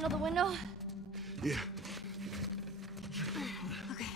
handle the window? Yeah. Okay.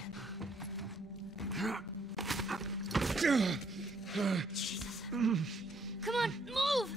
Jesus. Come on, move!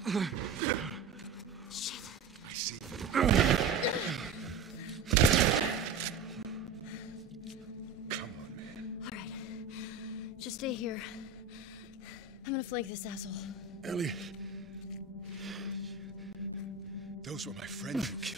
Shit. I see. Come on, man. All right. Just stay here. I'm gonna flank this asshole. Ellie. Those were my friends you killed.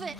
Move it!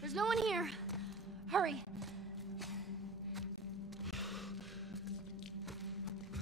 There's no one here. Hurry.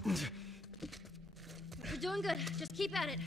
You're doing good. Just keep at it.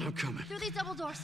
I'm coming. Through these double doors.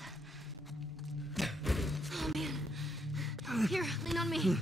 Oh, man. Here, lean on me.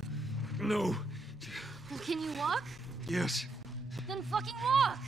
No. Well, can you walk? Yes. Then fucking walk!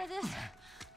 Out of this.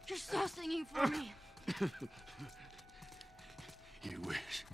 You're so singing for me. You wish.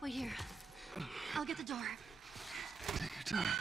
Wait here. I'll get the door. Take your time.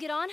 you get on?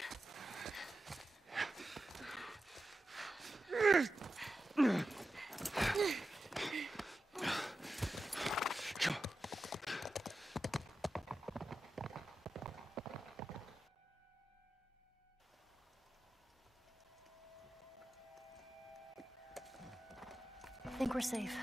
I think we're safe.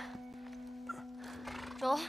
Joel?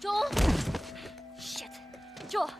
Joel? Shit. Joel!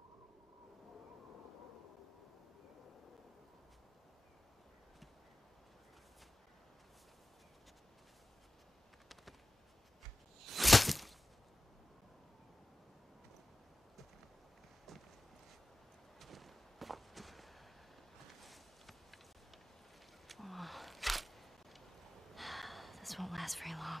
Won't last very long.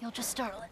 You'll just startle it.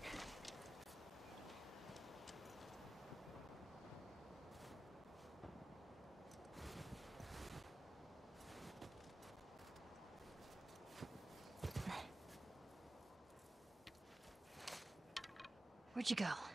Where'd you go?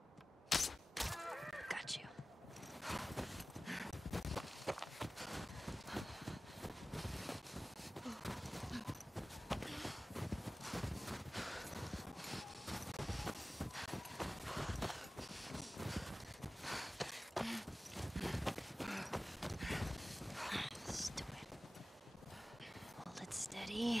There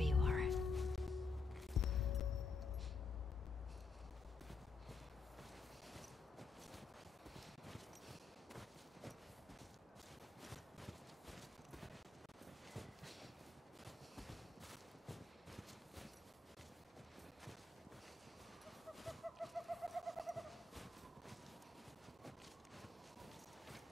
you are.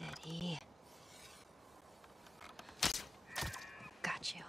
Steady. Got you.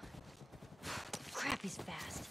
Crap, he's fast.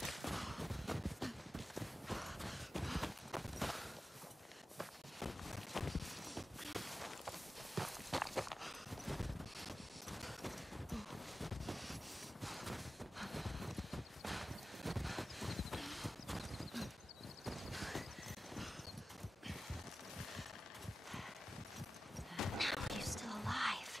How are you still alive?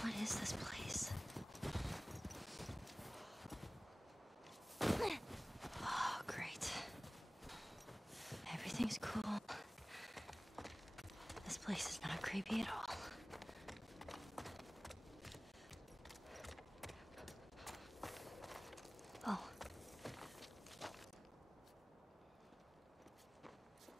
What is this place? Oh, great. Everything's cool. This place is not creepy at all. Oh.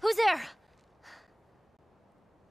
Who's there?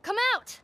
Come out!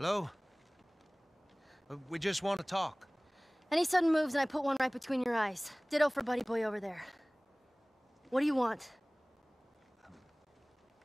Hello? Uh, We just want to talk. Any sudden moves and I put one right between your eyes. Ditto for Buddy Boy over there. What do you want?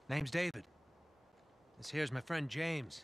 Name's David. This here's my friend James.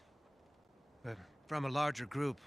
We're from a larger group.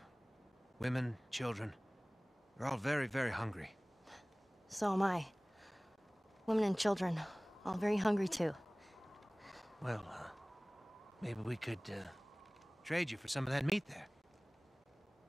Women, children. We're all very, very hungry. So am I. Women and children, all very hungry too. Well, uh, maybe we could, uh, trade you for some of that meat there.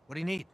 What do you need?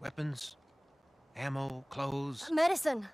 Weapons? Ammo? Clothes? Medicine!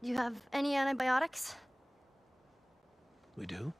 Do you have any antibiotics? We do.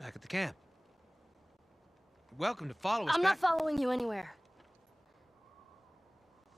Back at the camp. You're welcome to follow us I'm not following you anywhere.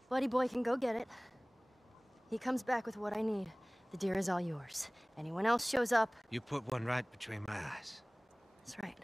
Buddy Boy can go get it. He comes back with what I need. The deer is all yours. Anyone else shows up, You put one right between my eyes. that's right.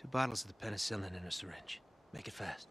Two bottles of the penicillin in a syringe. Make it fast.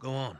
Go on.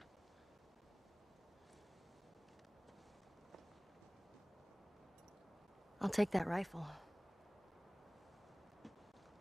I'll take that rifle.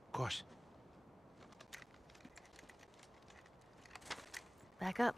Of course. Back up.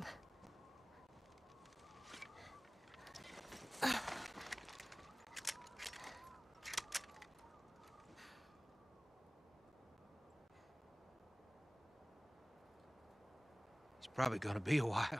Probably gonna be a while.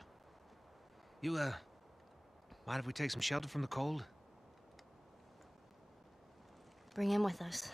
You, uh, mind if we take some shelter from the cold? Bring him with us.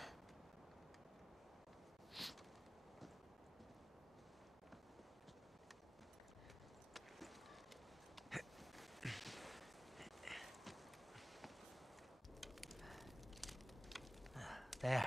There.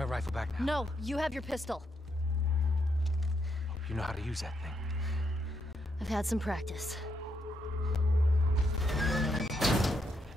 My rifle back now. No, you have your pistol. Hope you know how to use that thing. I've had some practice.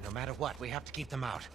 No matter what, we have to keep them out.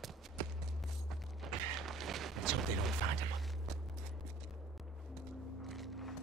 Let's hope they don't find him.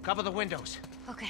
Cover the windows. Okay.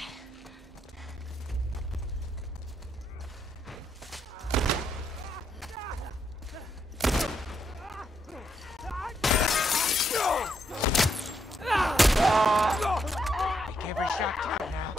Make every shot count now.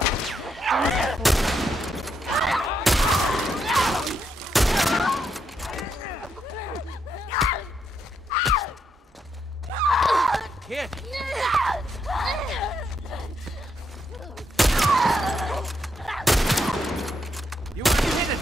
Kid! You want to hit it?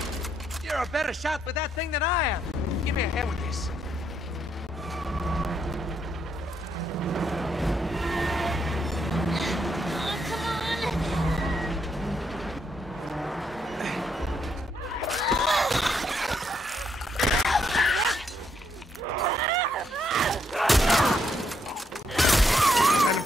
You're a better shot with that thing than I am. Give me a hand with this.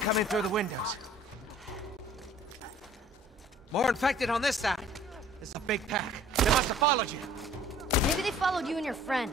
Coming through the windows. More infected on this side. It's a big pack. They must have followed you. Followed you and your friend.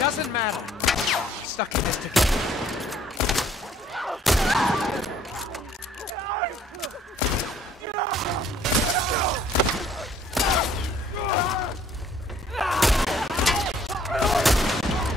Doesn't matter. Stuck in this together.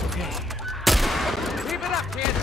Okay. Keep it up, kid.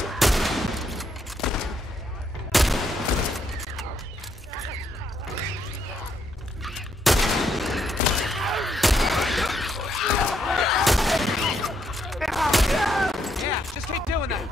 Yeah, just keep doing that.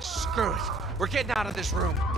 Screw it. We're getting out of this room.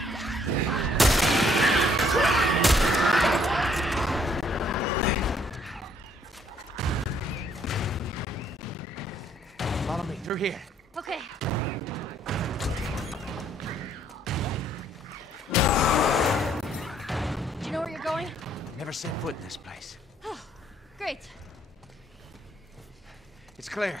Clear.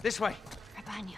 This way. Right behind you.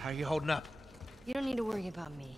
How are you holding up? You don't need to worry about me.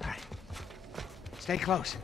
All right. Stay close.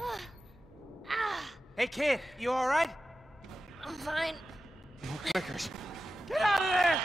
Ah. Ah. Hey, kid, you all right? I'm fine. More. Get out of there!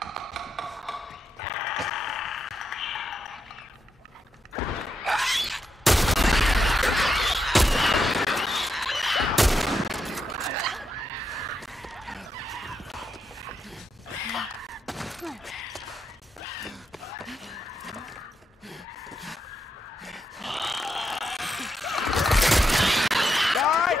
You all right?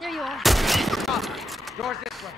There you are. Doors this way.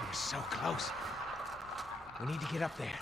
We were so close. We need to get up there.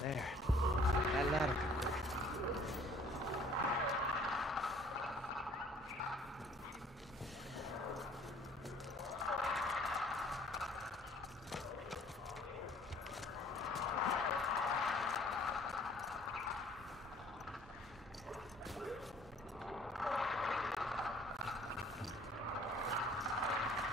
There. That ladder could work.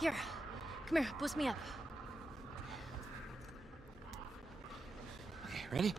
Here. Come here. Boost me up. Okay, ready?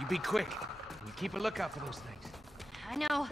You be quick. And you keep a lookout for those things. I know.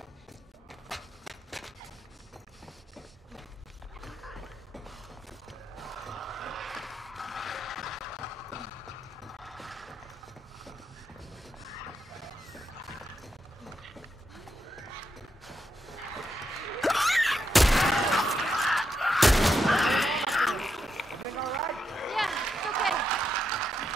Yeah, it's okay.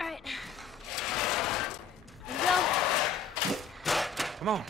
All right. Here we go. Come on.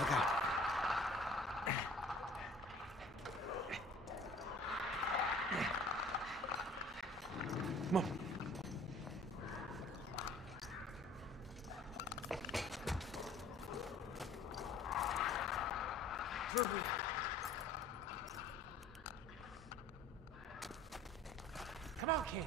Look out. Come on. Come on, kid.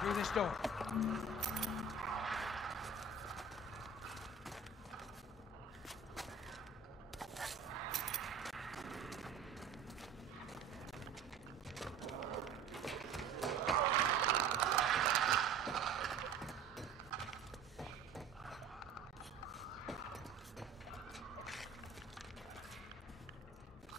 Through this door.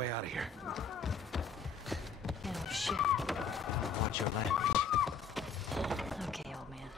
Way out of here. Oh, shit. Watch your language. Okay, old man.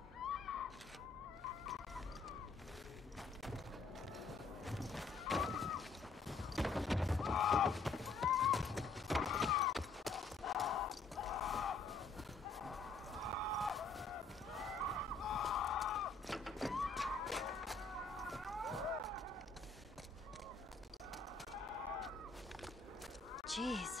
Jeez.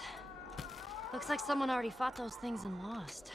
Looks like someone already fought those things and lost.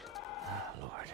Ah, Lord.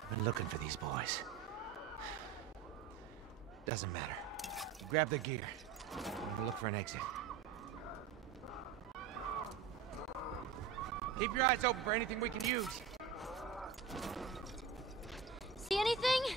I've been looking for these boys. Doesn't matter. Grab the gear. I'm gonna look for an exit. Keep your eyes open for anything we can use. See anything?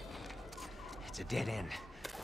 It's a dead end.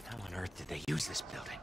How on earth did they use this building?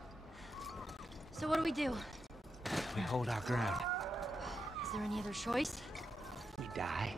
So what do we do? We hold our ground. Is there any other choice? We die.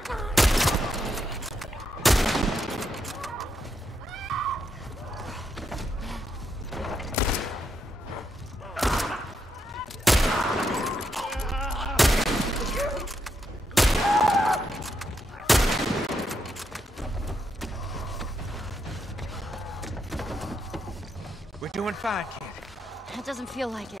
Fine, kid. It doesn't feel like it.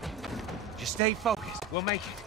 Just stay focused. We'll make it.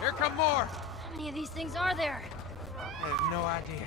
Here come more. How many of these things are there? I have no idea.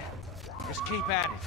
Just keep at it.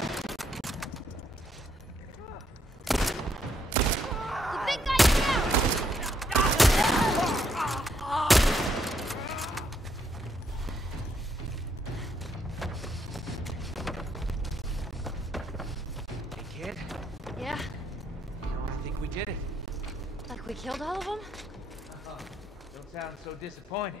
So disappointed.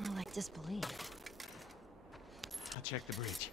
More like disbelief. I'll check the bridge.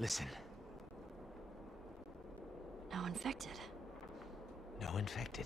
Listen, No infected. no infected.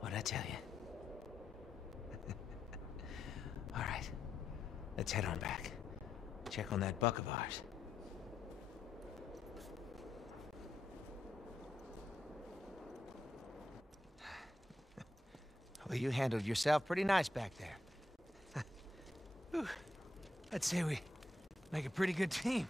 What'd I tell you? All right, let's head on back. Check on that buck of ours. Well, you handled yourself pretty nice back there. I'd say we make a pretty good team.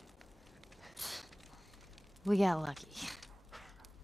We got lucky.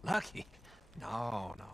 Lucky? No, no.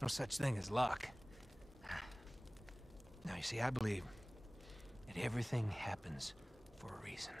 No such thing as luck. Now, you see, I believe that everything happens for a reason.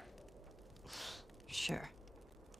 Sure.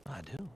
I do.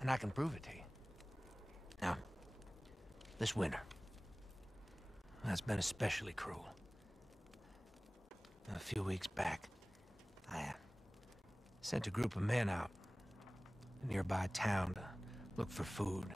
And I can prove it to you. Now, this winter, that's been especially cruel. A few weeks back, I uh, sent a group of men out nearby town to look for food.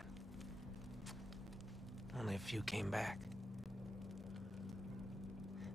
Only a few came back.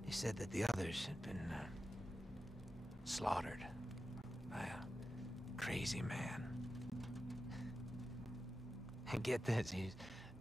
They said that the others had been uh, slaughtered by a crazy man. And get this, he's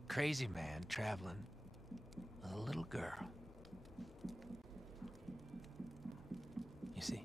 crazy man traveling with a little girl. You see,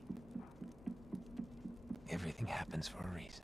everything happens for a reason.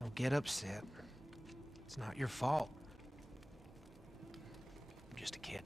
Don't get upset. It's not your fault. I'm just a kid.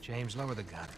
James, lower the gun.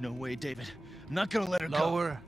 No way, David. I'm not gonna let her go. Lower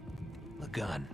the gun.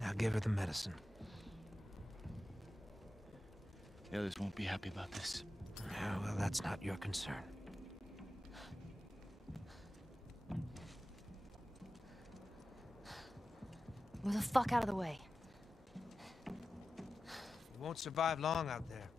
Now give her the medicine. The others won't be happy about this. Yeah, well, that's not your concern. Move the fuck out of the way. You won't survive long out there.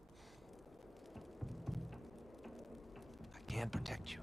I can't protect you.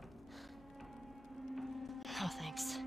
Oh, thanks.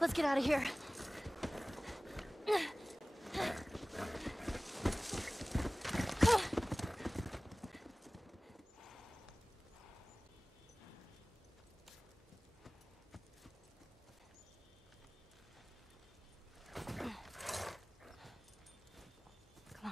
Let's get out of here. Come on.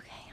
Okay.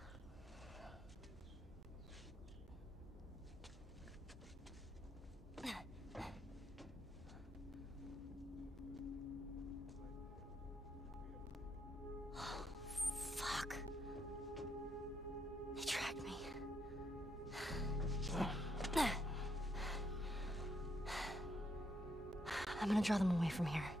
Draw them away from here.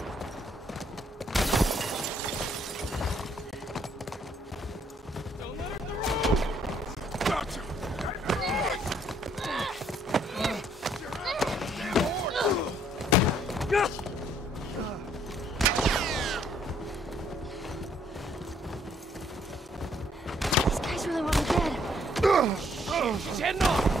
Dead.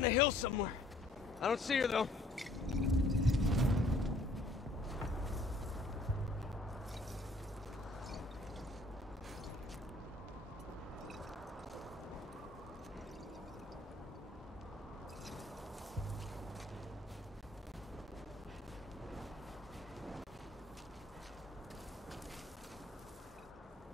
The hill somewhere. I don't see her though.